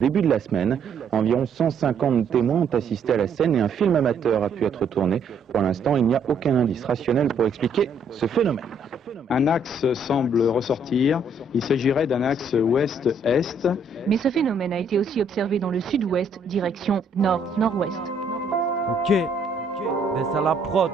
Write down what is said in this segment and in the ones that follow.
Début de la semaine, environ 150 témoins ont assisté à la scène et un film amateur a pu être tourné. Pour l'instant, il n'y a aucun indice rationnel pour expliquer ce phénomène. Un axe semble ressortir. Il s'agirait d'un axe ouest-est. Mais ce phénomène a été aussi observé dans le sud-ouest, direction nord-nord-ouest. Ok, laisse à la prod.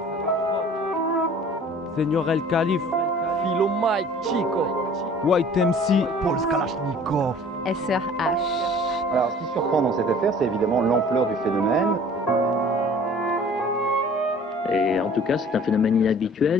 Seigneur El Khalif, Philo Mike Chico, White MC, Paul Kalashnikov, SRH. Alors, ce qui surprend dans cette affaire, c'est évidemment l'ampleur du phénomène. Et en tout cas, c'est un phénomène inhabituel.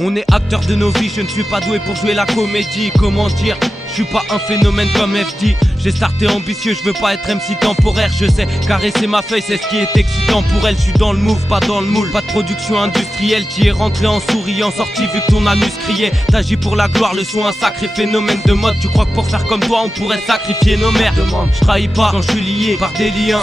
On est acteur de nos vies, je ne suis pas doué pour jouer la comédie. Comment dire Je suis pas un phénomène comme FD. J'ai starté ambitieux, je veux pas être MC temporaire. Je sais caresser ma feuille, c'est ce qui est excitant pour elle. Je suis dans le move, pas dans le moule. Pas de production industrielle qui est rentrée en souriant, sorti vu que ton anus criait. T'agis pour la gloire, le son un sacré phénomène de mode. Tu crois que pour faire comme toi, on pourrait sacrifier nos mères? Je trahis pas quand je suis lié par des liens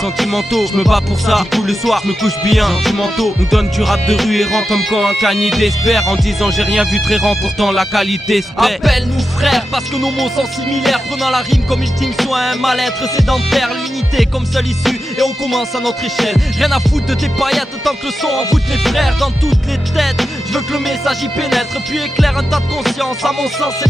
sentimentaux. Je me bats pour ça, tout le soir, je me couche bien. Sentimentaux, on donne du rap de rue errant comme quand un cani d'espère. En disant j'ai rien vu très rend, pourtant la qualité se. Appelle-nous frères parce que nos mots sont similaires. Prenant la rime comme ultime soin, un mal-être sédentaire, l'unité comme seule issue. Et on commence à notre échelle. Rien à foutre de tes paillettes tant que le son envoûte les frères dans toutes les têtes. Je veux que le message y pénètre, puis éclaire un tas de conscience. À mon sens, c'est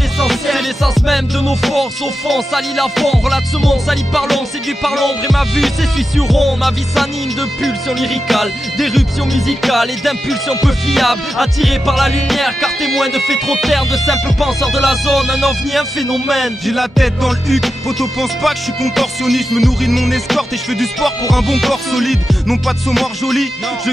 l'essentiel. C'est l'essence même de nos forces. Au fond, salit la fond, relate ce monde, sali par l'ombre, séduit par l'ombre. Et ma vue s'essuie sur rond. Ma vie s'anime de pulsions lyricales, d'éruptions musicales et d'impulsions peu fiables. Attiré par la lumière, car témoin de faits trop ternes, de simples penseurs de la zone. Un ovni, un phénomène. J'ai la tête dans le huc, photo pense pas que je suis contorsionniste, je me nourris de mon escorte et je fais du sport pour un bon corps solide. Non pas de saumon joli, je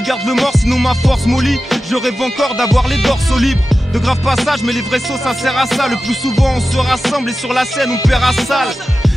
garde le mort sinon ma force mollie. Je rêve encore d'avoir les dorsaux libres. De graves passages, mais les vrais sauts ça sert à ça. Le plus souvent on se rassemble et sur la scène on perd à salle.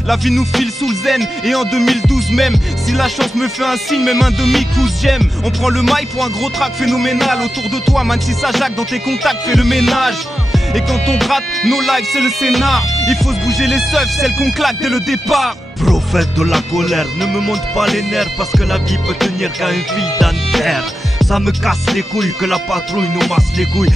La vie nous file sous le zen et en 2012 même Si la chance me fait un signe même un demi-cousse j'aime On prend le mail pour un gros track phénoménal Autour de toi man si ça dans tes contacts fais le ménage Et quand on gratte nos likes c'est le scénar Il faut se bouger les seufs celles qu'on claque dès le départ prophète de la colère, ne me monte pas les nerfs parce que la vie peut tenir qu'à une fille d'anter. Ça me casse les couilles que la patrouille nous masse les couilles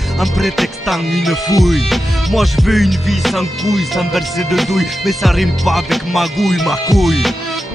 en prétextant une fouille. Moi je veux une vie sans couilles, sans verser de douille, mais ça rime pas avec ma gouille, ma couille.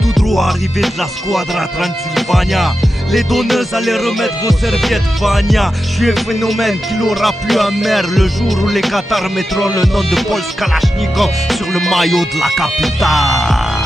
Tout droit arrivé de la squadra Transylvania. Les donneuses allaient remettre vos serviettes Vania. Je suis un phénomène qui l'aura plus amer le jour où les Qatars mettront le nom de Paul Kalashnikov sur le maillot de la capitale.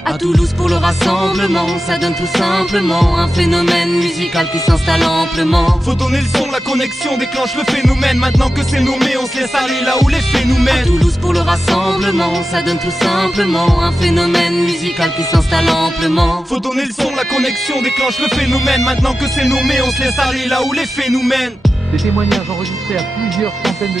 À Toulouse pour le rassemblement, ça donne tout simplement un phénomène musical qui s'installe amplement. Faut donner le son, la connexion déclenche le phénomène. Maintenant que c'est nommé, on se laisse aller là où les faits nous À mènent. Toulouse pour le rassemblement, ça donne tout simplement un phénomène musical qui s'installe amplement. Faut donner le son, la connexion déclenche le phénomène. Maintenant que c'est nommé, on se laisse aller là où les faits nous mènent. Des témoignages enregistrés à plusieurs centaines de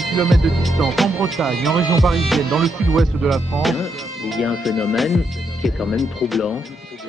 kilomètres de distance, en Bretagne, en région parisienne, dans le sud-ouest de la France. Il y a un phénomène qui est quand même troublant.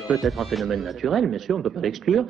Peut-être un phénomène naturel, bien sûr, on ne peut pas l'exclure.